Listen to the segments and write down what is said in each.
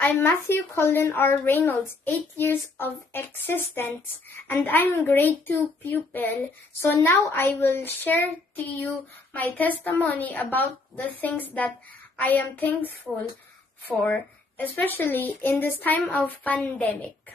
I'm Matthew Colin R. Reynolds, eight years of existence, and I'm grade two pupil. So now I will share to you my testimony about the things that I am thankful for, especially in this time of pandemic.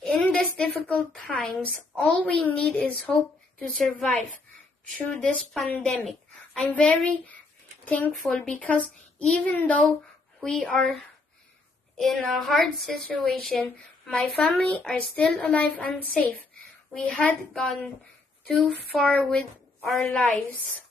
In these difficult times, all we need is hope to survive through this pandemic. I'm very thankful because even though we are in a hard situation, my family are still alive and safe. We had gone too far with our lives,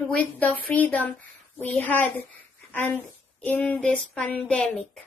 with the freedom we had and in this pandemic.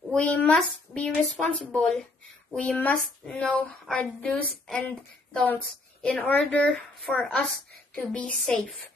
We must be responsible. We must know our do's and don'ts in order for us to be safe.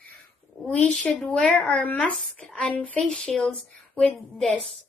We should wear our masks and face shields with this.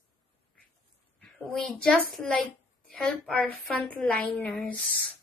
We just like help our frontliners.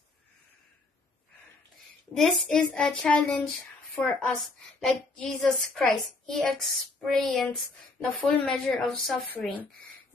This is a challenge for us, like Jesus Christ. He experienced the full measure of suffering.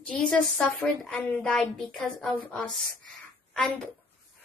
Jesus suffered and died because of us and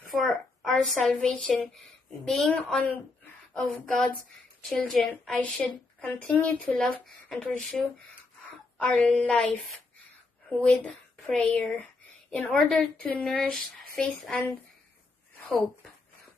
for our salvation. Being on of God's children, I should continue to love and pursue our life with prayer in order to nourish faith and hope.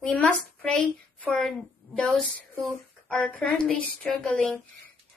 We must pray for those who are currently struggling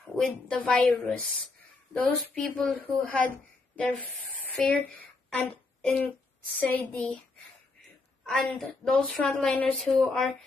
with the virus, those people who had their fear and anxiety, and those frontliners who are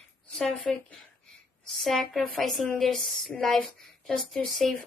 sacrificing their lives just to save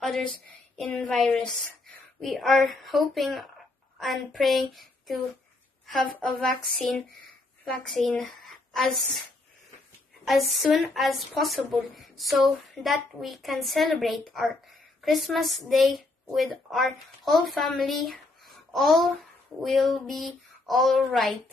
others in virus. We are hoping and praying to have a vaccine vaccine as as soon as possible so that we can celebrate our Christmas day with our whole family. All will be all right.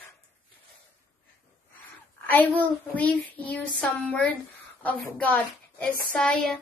I will leave you some word of God. Isaiah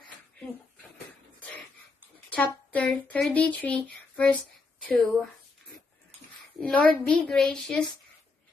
chapter 33 verse 2. Lord, be gracious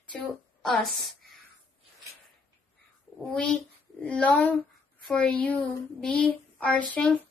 to us. We long for you. Be our strength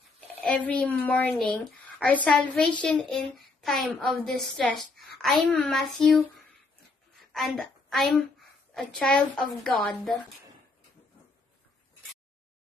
every morning, our salvation in time of distress. I'm Matthew and I'm a child of God.